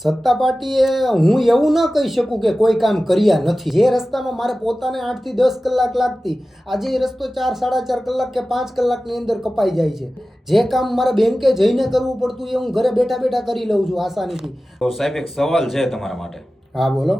સત્તા પાર્ટીએ હું એવું ન કહી શકું કે કોઈ કામ કર્યા નથી. જે રસ્તામાં મારે પોતાને આઠથી દસ કલાક લાગતી આજે એ રસ્તો ચાર સાડા ચાર કલાક કે પાંચ કલાકની અંદર કપાઈ જાય છે. જે કામ મારે બેંકે જઈને કરવું પડતું એ હું ઘરે બેઠા બેઠા કરી લઉં છું આસાનીથી. તો સાહેબ એક સવાલ છે તમારા માટે. હા બોલો.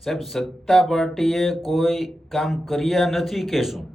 સાહેબ સત્તા પાર્ટીએ કોઈ કામ કર્યા નથી કે શું?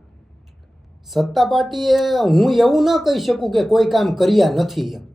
સત્તા પાર્ટીએ હું એવું ન કહી શકું કે કોઈ કામ કર્યા નથી. એમ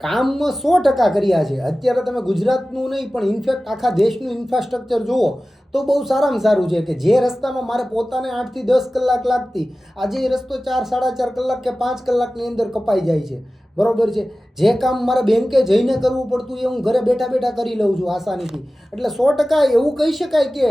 કામ સો ટકા કર્યા છે. અત્યારે તમે ગુજરાતનું નહીં, પણ ઇન્ફેક્ટ આખા દેશનું ઇન્ફ્રાસ્ટ્રક્ચર જુઓ, તો બહુ સારામાં સારું છે કે જે રસ્તામાં મારે પોતાને આઠથી દસ કલાક લાગતી, આજે એ રસ્તો ચાર, સાડા ચાર કલાક કે પાંચ કલાકની અંદર કપાઈ જાય છે. બરાબર છે? જે કામ મારે બેંકે જઈને કરવું પડતું, એ હું ઘરે બેઠા બેઠા કરી લઉં છું આસાનીથી. એટલે સો ટકા એવું કહી શકાય કે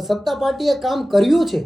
સત્તા પાર્ટીએ કામ કર્યું છે?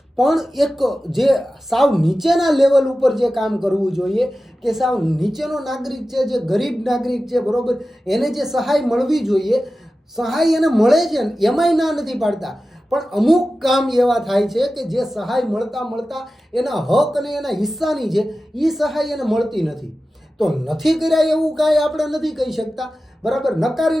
પણ એક જે સાવ નીચેના લેવલ ઉપર જે કામ કરવું જોઈએ, કે સાવ નીચેનો નાગરિક છે, જે ગરીબ નાગરિક છે, બરોબર, એને જે સહાય મળવી જોઈએ, સહાય એને મળે છે ને, એમાંય ના નથી પાડતા. પણ અમુક કામ એવા થાય છે કે જે સહાય મળતા મળતા એના હક અને એના હિસ્સાની છે એ સહાય એને મળતી નથી. તો નથી કર્યા એવું કાંઈ આપણે નથી કહી શકતા, બરાબર, નકારી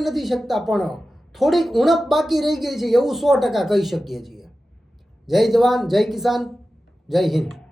નથી શકતા, પણ થોડીક ઉણપ બાકી રહી ગઈ છે એવું સો ટકા કહી શકીએ છીએ. જય જવાન જય કિસાન જય હિન્દ.